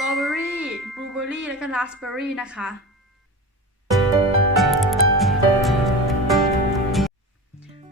ตรอเบอรี่บลูเบอรี่แล้วก็ราสเบอรี่นะคะ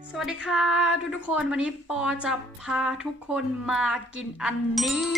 สวัสดีค่ะ ทุกทุกคนวันนี้ปอจะพาทุกคนมากินอันนี้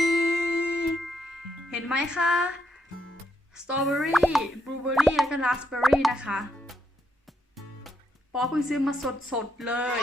เห็นไหมคะสตรอเบอรี่บลูเบอรี่แล้วก็ราสเบอรี่นะคะ ปอเพิ่งซื้อมาสดๆเลย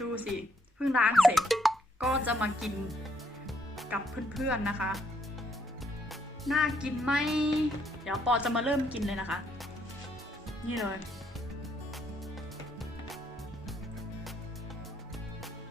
ดูสิ เพิ่งล้างเสร็จ ก็จะมากินกับเพื่อนๆนะคะ น่ากินไหม เดี๋ยวปอจะมาเริ่มกินเลยนะคะ นี่เลย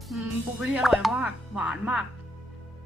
อืมบลูเบอรี่อร่อยมาก หวานมาก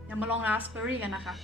เดี๋ยวมาลองราสเบอรี่กันนะคะ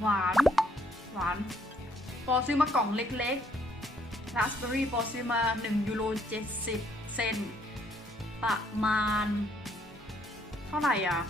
หวาน หวาน ปอซื้อมากล่องเล็กๆ ราสเบอรี่ปอซื้อมา 1 ยูโร 70 เซน ประมาณ ท่าไหร่อะ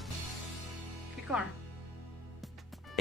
คิดก่อน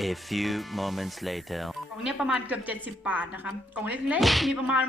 A few moments later. กล่องเนี้ยประมาณเกือบ70บาทนะคะกล่องเล็กๆ มีประมาณ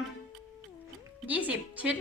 20ชิ้น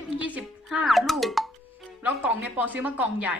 25ลูก แล้วกล่องเนี้ยปอซื้อมากล่องใหญ่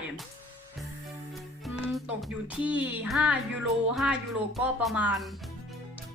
อืมตกอยู่ที่ 5 ยูโร 5 ยูโรก็ประมาณ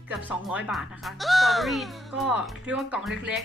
เกือบ 200 บาทนะคะสตรอเบอรี่ก็เรียกว่ากล่องเล็ก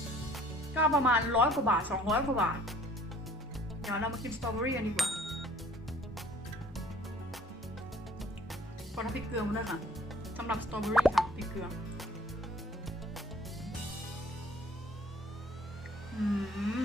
ๆ ก็ประมาณ100กว่าบาท 200 กว่าบาท เดี๋ยวเรามากินสตรอเบอรี่กันดีกว่า อน้ำพริกเกลือมาด้วยค่ะสำหรับสตรอเบอรี่ค่ะพริกเกลืออืม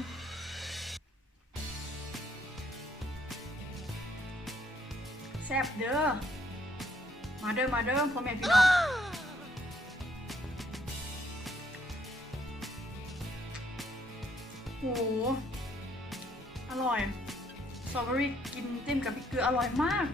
แซ่บเด้อ มาเด้อ มาเด้อพ่อแม่พี่น้องโห อร่อย สตรอเบอรี่กินจิ้มกับพริกเกลืออร่อยมาก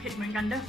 เผ็ดเหมือนกันเด้อ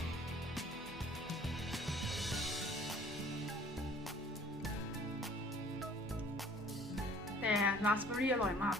แต่ราสเบอรี่อร่อยมาก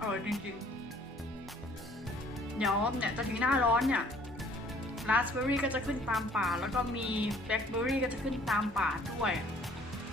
อร่อยจริงๆ เดี๋ยวเนี่ยจะถึงหน้าร้อนเนี่ยราสเบอรี่ก็จะขึ้นตามป่า แล้วก็มีแบล็คเบอรี่ก็จะขึ้นตามป่าด้วย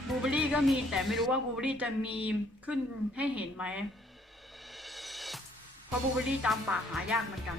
บลูเบอรี่ก็มีแต่ไม่รู้ว่าบลูเบอรี่จะมีขึ้นให้เห็นไหม เพราะบลูเบอรี่ตามป่าหายากเหมือนกัน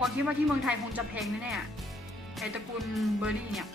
ปอคิดว่าที่เมืองไทยคงจะแพงแน่ๆไอตระกูลเบอร์รี่เนี่ย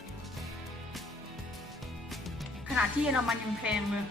ขนาดที่เยอรมันยังแพงเลย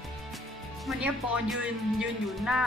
วันนี้ปอยืนยืนอยู่หน้า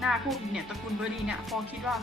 หน้าพวกเนี่ยตระกูลเบอร์รี่เนี่ย ปอคิดว่า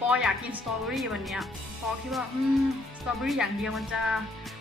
ปออยากกินสตรอเบอรี่วันเนี้ย ปอคิดว่า อืม สตรอเบอรี่อย่างเดียวมันจะ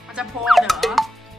มันจะพอเหรอ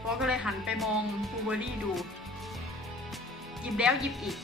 ปอก็เลยหันไปมองบลูเบอร์รี่ดู หยิบแล้วหยิบอีก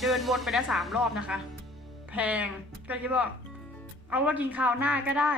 เดินวนไปได้สามรอบนะคะ แพง ก็คิดว่า เอาว่ากินข้าวหน้าก็ได้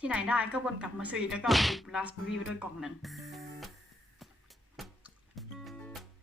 ที่ไหนได้ก็วนกลับมาซื้อแล้วก็หยิบราสเบอรี่ไปด้วยกล่องหนึ่ง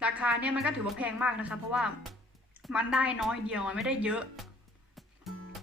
ราคาเนี่ยมันก็ถือว่าแพงมากนะคะ เพราะว่ามันได้น้อยเดียวมันไม่ได้เยอะ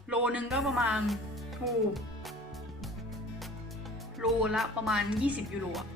โลนึงก็ประมาณถูกโลละประมาณ 20 ยูโรอะ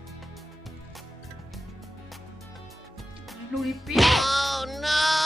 ลูกนิเปรี้ยว Oh no!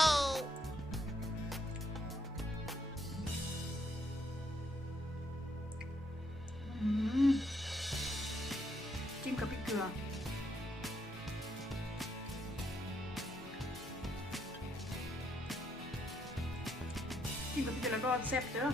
ิมกับพริกเลือแล้วก็แซ่บเด้อ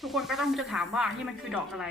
ทุกคนก็ต้องจะถามว่านี่มันคือดอกอะไร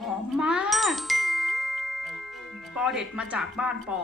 หอมมาก ปอเด็ดมาจากบ้านปอ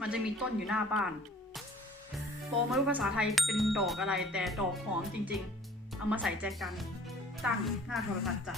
มันจะมีต้นอยู่หน้าบ้านปอไม่รู้ภาษาไทยเป็นดอกอะไร แต่ดอกหอมจริง ๆ เอามาใส่แจกันตั้งหน้าโทรศัพท์จ้ะ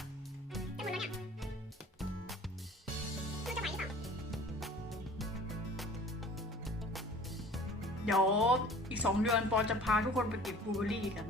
เดี๋ยวอีกสองเดือนปอจะพาทุกคนไปเก็บบลูเบอรี่กัน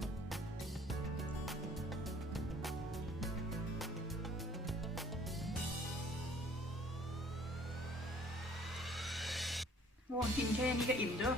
โอ้กินแค่นี้ก็อิ่มเด้อ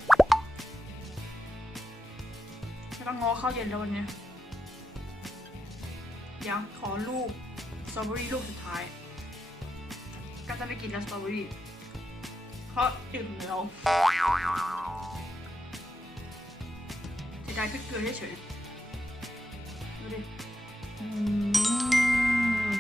ก็งอข้าวเย็นแล้ววันเนี้ยเดี๋ยวขอลูกสตรอเบอรี่ลูกสุดท้าย ก็จะไม่กินแล้วสตรอเบอรี่เพราะดื่มแล้ว จะได้พริกเกลือเฉยๆดูดิอืม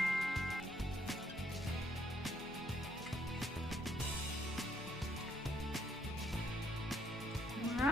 เนื้อ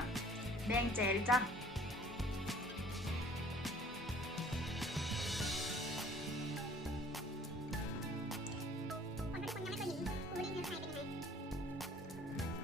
แดงแจ๋เลยจ้ะคนทุกคนยังไม่เคยเห็นบลูเบอร์รี่เนื้อไทยเป็นยังไง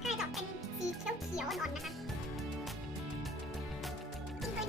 ข้างในจะออกเป็นสีเขียวเขียวๆอ่อนๆนะคะ ห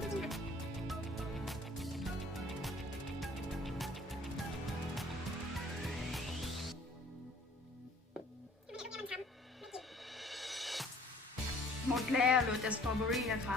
มดแล้วเหลือแต่สตรอเบอรี่นะคะ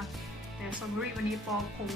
แต่สตรอเบอรี่วันนี้ปอคง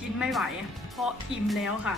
กินไม่ไหว เพราะอิ่มแล้วค่ะ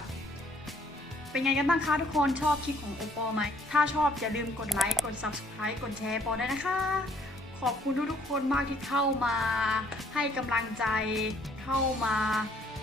เป็นไงกันบ้างคะทุกคนชอบคลิปของโอปอไหม ถ้าชอบอย่าลืมกดไลค์ กด subscribe กดแชร์ปอได้นะคะ ขอบคุณทุกๆคนมากที่เข้ามาให้กำลังใจ เข้ามา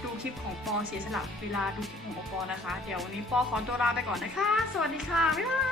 ดูคลิปของปอเสียสละเวลาดูคลิปของอปอนะคะ เดี๋ยววันนี้ปอขอตัวลาไปก่อนนะคะ สวัสดีค่ะบ๊ายบา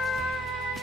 ย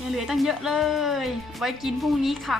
ยังเหลือตั้งเยอะเลย ไว้กินพรุ่งนี้ค่ะ